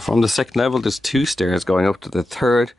From the second level, there's two stairs going up to the third,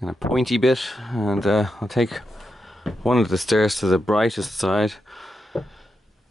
and a pointy bit. And uh, I'll take one of the stairs to the brightest side.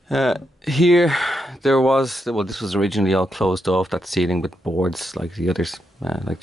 Uh, here, there was well, this was originally all closed off. That ceiling with boards like the others, uh, like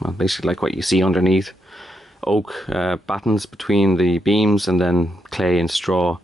well, basically like what you see underneath. Oak uh, battens between the beams, and then clay and straw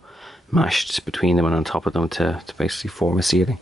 mashed between them and on top of them to, to basically form a ceiling.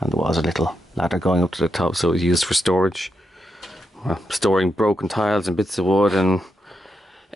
And there was a little ladder going up to the top, so it was used for storage, well, storing broken tiles and bits of wood and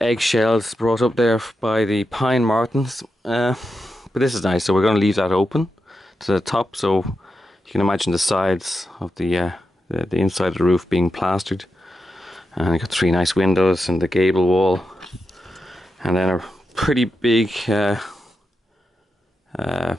eggshells brought up there by the pine martens. Uh, but this is nice, so we're going to leave that open to the top, so you can imagine the sides of the uh, the, the inside of the roof being plastered. And you got three nice windows and the gable wall, and then a pretty big, uh, uh,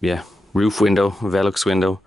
yeah, roof window, Velux window,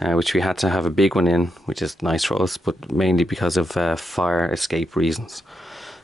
uh, which we had to have a big one in, which is nice for us, but mainly because of uh, fire escape reasons.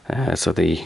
Uh, so the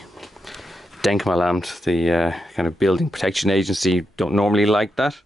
Denkmalamt, the uh, kind of building protection agency, don't normally like that,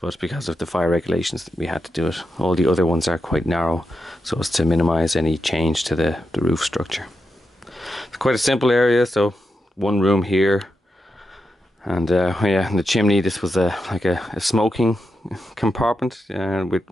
but because of the fire regulations, we had to do it. All the other ones are quite narrow, so as to minimise any change to the, the roof structure. It's quite a simple area, so one room here, and uh, yeah, the chimney. This was a like a, a smoking compartment uh, with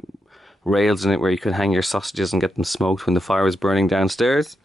rails in it where you could hang your sausages and get them smoked when the fire was burning downstairs.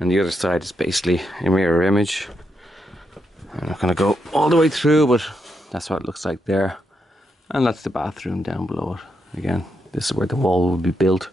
And the other side is basically a mirror image. I'm not going to go all the way through, but that's what it looks like there. And that's the bathroom down below it. Again, this is where the wall will be built,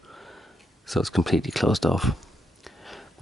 so it's completely closed off.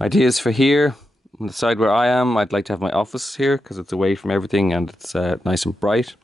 Ideas for here, on the side where I am, I'd like to have my office here because it's away from everything and it's uh, nice and bright.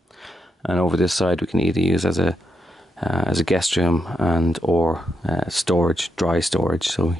And over this side, we can either use as a uh, as a guest room and or uh, storage, dry storage. So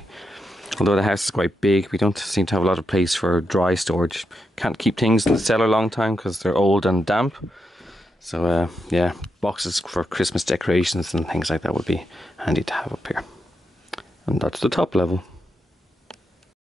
although the house is quite big, we don't seem to have a lot of place for dry storage. Can't keep things in the cellar a long time because they're old and damp. So uh, yeah, boxes for Christmas decorations and things like that would be handy to have up here. And that's the top level.